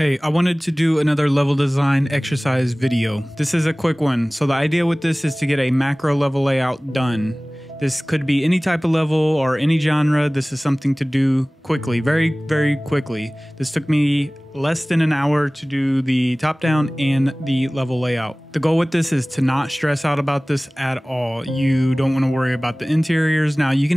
Hey, I wanted to do another level design exercise video. This is a quick one. So the idea with this is to get a macro level layout done. This could be any type of level or any genre. This is something to do quickly, very, very quickly. This took me less than an hour to do the top down and the level layout. The goal with this is to not stress out about this at all. You don't want to worry about the interiors. Now you can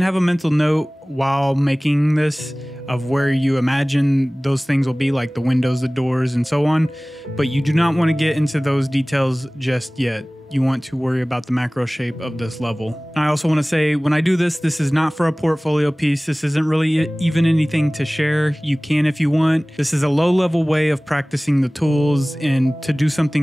have a mental note while making this of where you imagine those things will be, like the windows, the doors, and so on. But you do not want to get into those details just yet you want to worry about the macro shape of this level. I also want to say when I do this, this is not for a portfolio piece. This isn't really even anything to share. You can if you want. This is a low level way of practicing the tools and to do something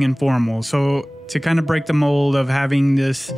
informal. So to kind of break the mold of having this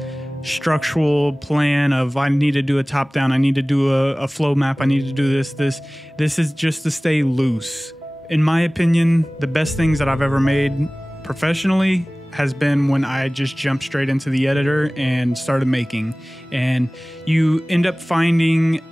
structural plan of I need to do a top down, I need to do a, a flow map, I need to do this, this. This is just to stay loose. In my opinion, the best things that I've ever made professionally has been when I just jumped straight into the editor and started making. And you end up finding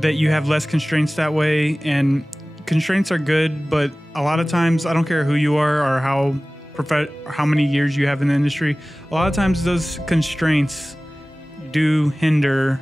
that you have less constraints that way. And constraints are good, but a lot of times, I don't care who you are or how how many years you have in the industry, a lot of times those constraints do hinder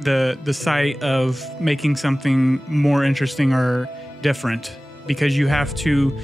the the sight of making something more interesting or different because you have to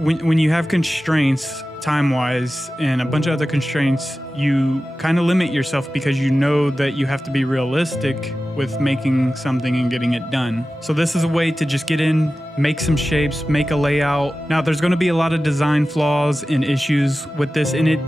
when, when you have constraints time wise and a bunch of other constraints, you kind of limit yourself because you know that you have to be realistic with making something and getting it done. So, this is a way to just get in, make some shapes, make a layout. Now, there's going to be a lot of design flaws and issues with this, and it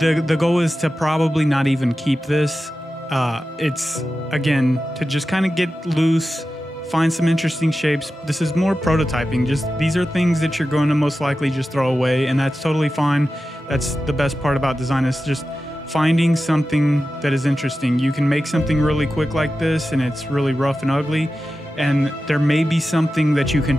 the, the goal is to probably not even keep this. Uh, it's again to just kind of get loose find some interesting shapes. This is more prototyping. Just these are things that you're going to most likely just throw away, and that's totally fine. That's the best part about design is just finding something that is interesting. You can make something really quick like this, and it's really rough and ugly. And there may be something that you can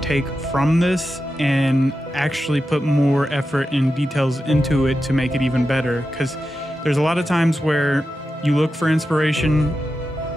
take from this and actually put more effort and details into it to make it even better. Because there's a lot of times where you look for inspiration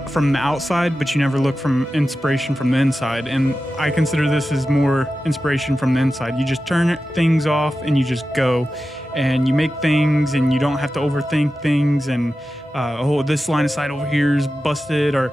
from the outside, but you never look from inspiration from the inside. And I consider this as more inspiration from the inside. You just turn things off and you just go, and you make things, and you don't have to overthink things. And uh, oh, this line of sight over here is busted, or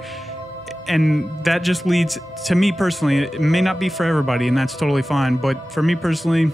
and that just leads to me personally. It may not be for everybody, and that's totally fine. But for me personally,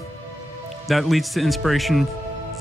that leads to inspiration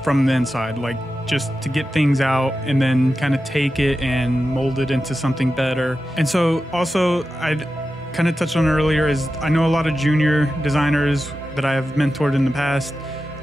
from the inside. Like just to get things out and then kind of take it and mold it into something better. And so also I'd kind of touched on earlier is I know a lot of junior designers that I have mentored in the past.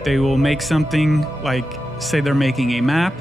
They will make something like say they're making a map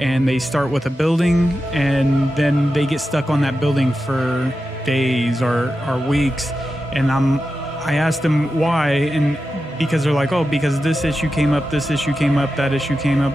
and they start with a building and then they get stuck on that building for days or, or weeks and I'm I asked them why and because they're like oh because this issue came up this issue came up that issue came up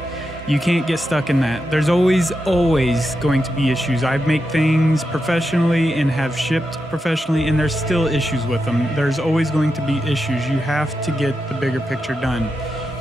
you can't get stuck in that. There's always, always going to be issues. I make things professionally and have shipped professionally, and there's still issues with them. There's always going to be issues. You have to get the bigger picture done.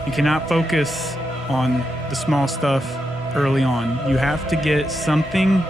You cannot focus on the small stuff early on. You have to get something.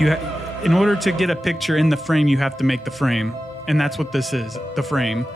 You ha- in order to get a picture in the frame, you have to make the frame, and that's what this is, the frame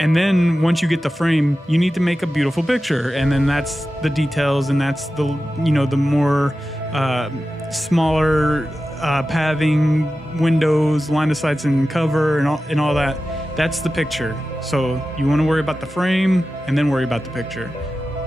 and then once you get the frame you need to make a beautiful picture. And then that's the details and that's the you know the more uh, smaller uh, pathing windows line of sights and cover and all, and all that that's the picture. So you want to worry about the frame and then worry about the picture.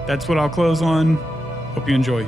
That's what i'll close on. Hope you enjoy